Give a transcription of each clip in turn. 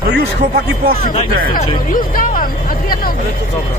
No już chłopaki poszli po ten. Już dałam Adrianowi. Ale to dobra.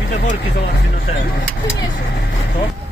Widzę worki załatwię na ten. Co?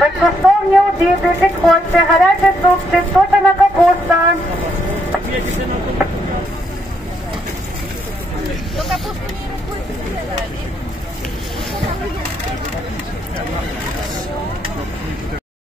Безкоштовні обіди, підходьте, гарячі супчик, тушена капуста.